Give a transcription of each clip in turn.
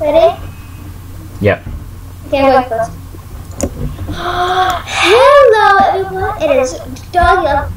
Ready? Yep. Okay, going first. Hello everyone, it is Doggy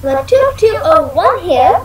the 2201 here,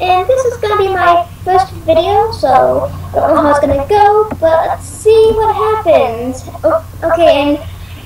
and this is gonna be my first video, so I don't know how it's gonna go, but let's see what happens. Oh, okay, and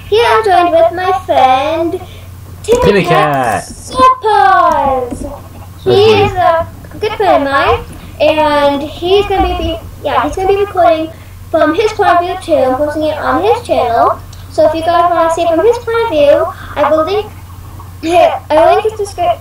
here I'm joined with my friend Timmy Timmy Cat. Suppers. He is a good friend of mine, and he's gonna be yeah he's gonna be recording from his point of view too, and posting it on his channel. So if you guys want to see it from his point of view, I will link. I will link his description.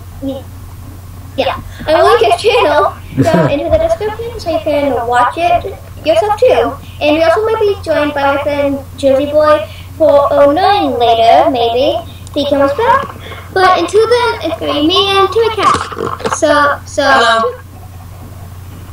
Yeah, I will link his channel down into the description so you can watch it yourself too. And we also might be joined by my friend Jersey Boy 409 later, maybe. If he comes back. But until then, it's gonna be me and Timmy Cat. So, so. Hello.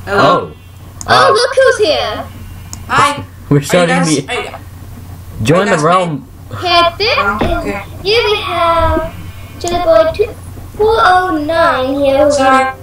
Hello. Oh. Oh, Uh, look who's here! Hi. we're starting guys, the you- join the guys realm. Captain, Oh, and okay. here we have Jersey Boy 2 409 here. who's- Sorry.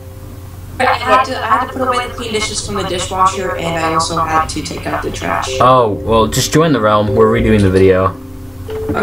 I had to I had to put away the clean dishes from the dishwasher, and I also had to take out the trash. Oh well, just join the realm. We're redoing the video.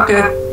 Okay.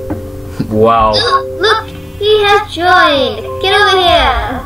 Wow. Look, look, he has joined. Get over here.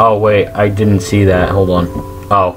Oh wait, I didn't see that. Hold on. Oh.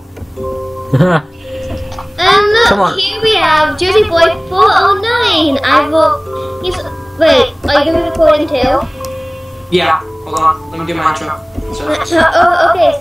And look, Come on. here we have Jersey Boy 409. I will. He's. Wait, are you gonna be recording too? Yeah. Hold on. Let me do my intro. Uh, so, oh, okay.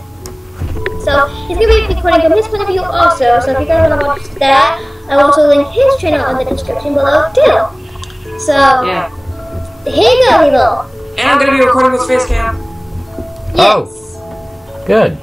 So he's gonna be recording from his point of view also. So if you guys wanna watch that, I will also link his channel in the description below too. So yeah. here you go, people. And I'm gonna be recording with Facecam. Yes. Oh. Good.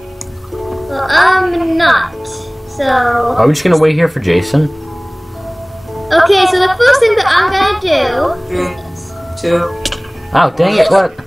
Well, I'm not. So oh, Are we just gonna wait here for Jason? okay. So the first thing that I'm gonna do. Three, two. Oh dang it! What?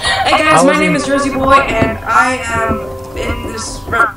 Hey guys, my name is Rosie Boy, and I am in this re-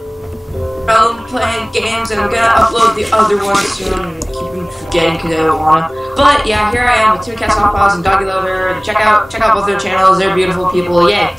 realm playing games, and I'm gonna upload the other ones soon. and keep forgetting because I don't wanna. But yeah, here I am with Two Cats Hot Paws and Doggy Lover. Check out, check out both their channels. They're beautiful people. Yay!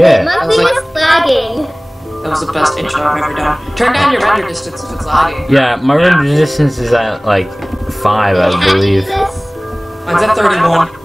Yeah. My was thing like- is lagging. That was the best intro I've ever done. Turn down your render distance if it's lagging. Yeah, my render distance is at like five, I believe. Mine's at 31.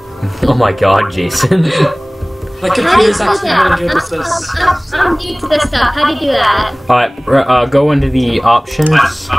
Oh my god, Jason. My How you computer's do actually that? really good I'm, with this. I'm, I'm, I'm new to this stuff. How do you do that? Alright, uh, go into the options,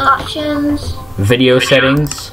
Options, video settings,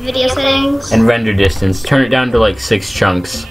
video settings, and render distance. Turn it down to like six chunks,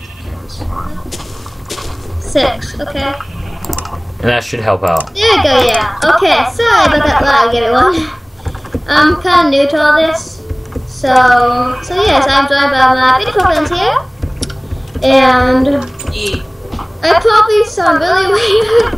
six. Okay. and that should help out. There we go. Yeah. Okay. Sorry about that lag, everyone. I'm kind of new to all this, so so yes, I'm joined by my beautiful friends here, and. I probably sound really weird.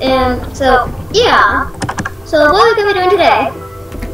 and so yeah. So what are we gonna be doing today?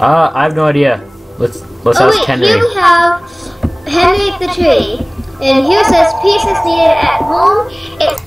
Uh, I have no idea. Let's let's Oh ask wait, Henry. here we have Henry the tree, and here says pieces needed at home. It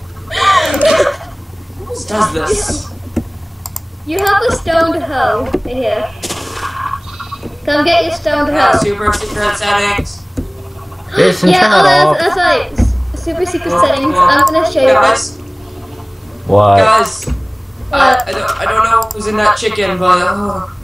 Who does this? you have a stoned hoe right here. Come get your stoned Yeah, hoe. super secret settings. Yeah, oh, that's, that's right. Super secret Well, settings. well, I'm gonna show you. Guys, What? guys, I, uh, I, don't, I don't know who's in that chicken, but. Oh,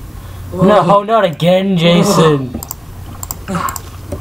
oh. No, not again, Jason.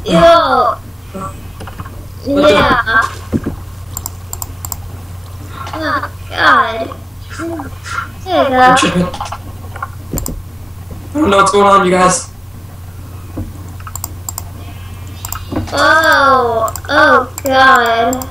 Ew. Yeah. Oh God. There you go. Chicken. I don't know what's going on, you guys. Oh. Oh God.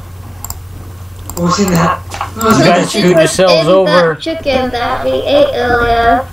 What was in that? What You guys that chicken? yourselves In over. That chicken that we ate earlier.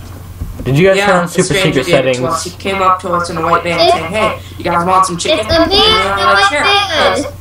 Did you guys turn on super stranger secret did us. settings? He came up to us in a white van It's- saying, "Hey, you guys want some chicken?" It's a man And we in a white van.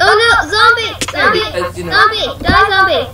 Oh no, zombie! Zombie! Because, you know, Zombie! Die, zombie!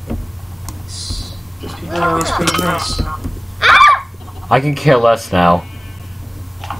these people are always pretty nice. Ah! I can care less now.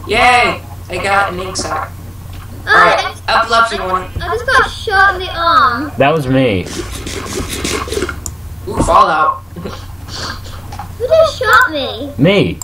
Yay! I got an ink sac. Oh, Alright, epilepsy warning. I just got shot in the arm. That was me. Ooh, Fallout. Who just shot me? Me.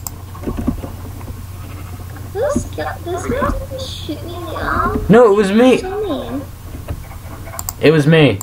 Who's got this guy shoot me in the arm? No, it was me. So mean. It was me.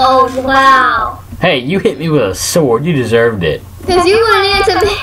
Oh wow. Hey, you hit me with a sword. You deserved it. Because you wouldn't answer me.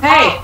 Hey!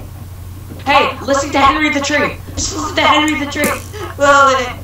Hey, listen to Henry the Tree! Just listen to Henry the Tree! Well,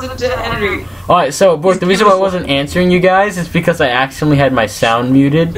listen to Henry. All right, so Bork, the reason why I wasn't answering you guys is because I accidentally had my sound muted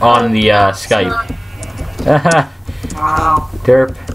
on the uh, Skype. Wow. Derp.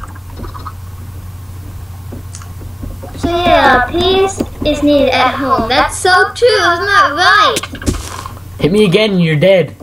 So yeah, peace is needed at home. That's so true, isn't that right? Hit me again and you're dead.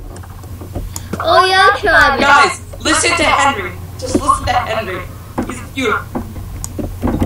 Oh yeah, try me. Guys, listen to Henry. Just listen to Henry. He's beautiful.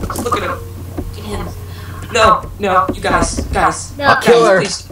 Just look at him. Look at him. No, no, you guys, guys. No. I'll kill her. Please,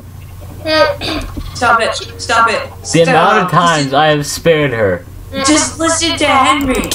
stop it. Stop it. The Stop. amount of times I have spared her. Just listen to Henry.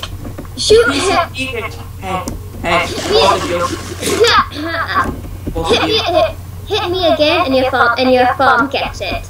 shoot him. Hey, hey, both of you. Both Hit me, hit, hit me again, and your phone and your phone gets it.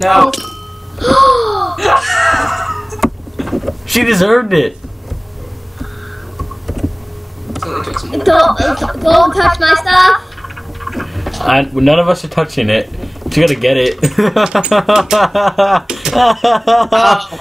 No. She deserved it. don't don't touch my stuff. I, none of us are touching it. You gotta get it.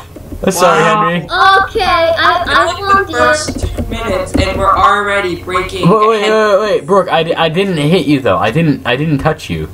Sorry, Wow. Henry. Okay, I I Only warned the you. first two minutes, and we're already breaking. Wait, wait, Hen- wait, wait, Brooke. I, I didn't hit you though. I didn't. I didn't touch you.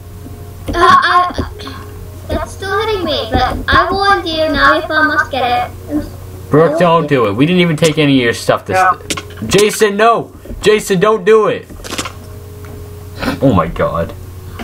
Uh, I, that's still hitting me, but I warned you. Now your phone must get it. Brooke, don't do it. We didn't even take any of your stuff. This. No. Jason, no. Jason, don't do it. Oh my God.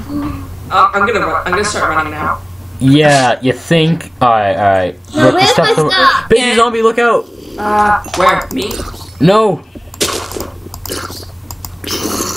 Um, I'm gonna. I'm gonna start running now. Yeah, you think? All right, all right. Now, Brooke, the where's my stuff- stuff? Baby zombie, look out! Uh, where? Me? No.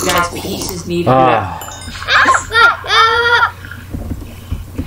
Guys, peace is needed. Ah, Ah,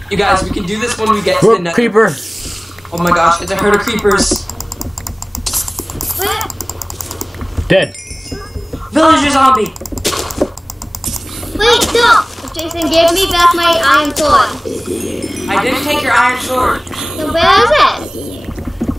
You guys, we can do this when we get to the Brooke, nether. creeper. Oh my gosh, it's a herd of creepers. Dead. Villager zombie. Wait, don't! Jason, give me back my iron sword. I didn't take your iron sword. So where is it?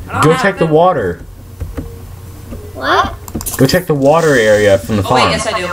I don't Go have check the water. What? Go check the water area from the Oh wait, yes I do.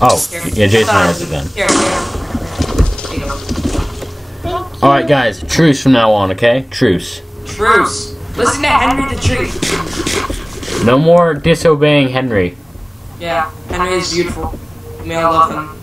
Oh, Here. yeah, Jason has it then. Here, here. There you go. Thank you. All right, guys, truce from now on, okay? Truce. Truce. Listen to Henry the Tree. No more disobeying Henry. Yeah, Henry is beautiful. We I love him.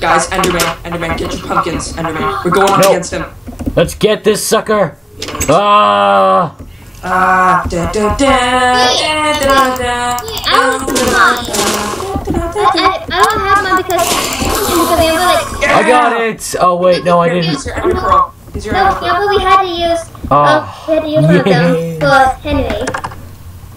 Guys, Enderman, Enderman, get your pumpkins, Enderman. We're going up No. against him. Let's get this sucker. Ah! Ah, da da da da da da. Wait, I don't have mine. I, I, I don't have mine because because they were like I got it. Oh wait, no, I didn't. Here's your Ender Pearl. Here's your no, yeah, but we had to use uh, Oh, we had to use one of them for Henry.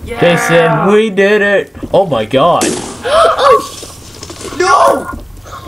Yeah. Jason, we did it. Oh my God. oh, No!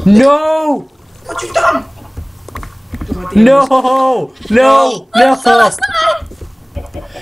No! What you done? No! No! No! I'm so sorry.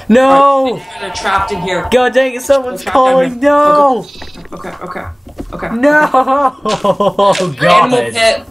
No! They're trapped in here. God dang it! Someone's calling. No! Okay, okay, okay. No! Oh Animal God! pit.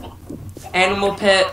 Animal pit.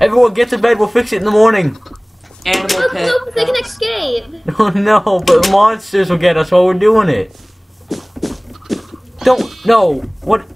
Everyone, get to bed. We'll fix it in the morning. Animal Look, pit. look, they can escape. Oh no! But monsters will get us while we're doing it. Don't no. What?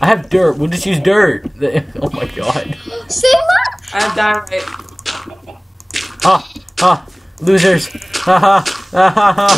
I have dirt. We'll just use dirt. Oh my God! Sigma? I have dynamite. Ah, ah, losers. Ha ha, ha ha ha.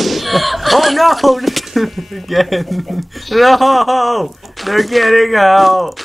Oh no! Again. No! They're getting out.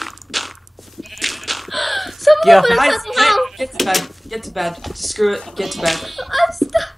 Someone Yeah. open a Guys, get, get to bed. Get to bed. Screw it. Get to bed. I'm stuck.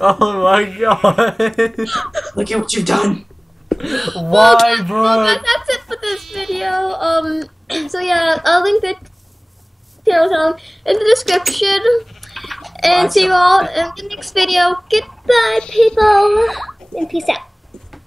Oh my god. Look at what you've done. Why, Well, bro? that, that's it for this video. Um, so yeah, I'll link the channel song in the description. And see you all in the next video. Goodbye, people. And peace out.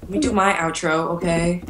Let me do my outro, okay?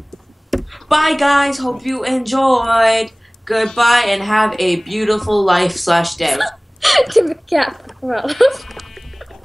Bye, guys. Hope you enjoyed. Goodbye, and have a beautiful life slash day. to recap. Well.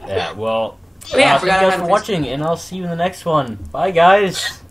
Yeah, well. Oh, yeah, I uh, forgot thank you guys for watching, and I'll see you in the next one. Bye, guys.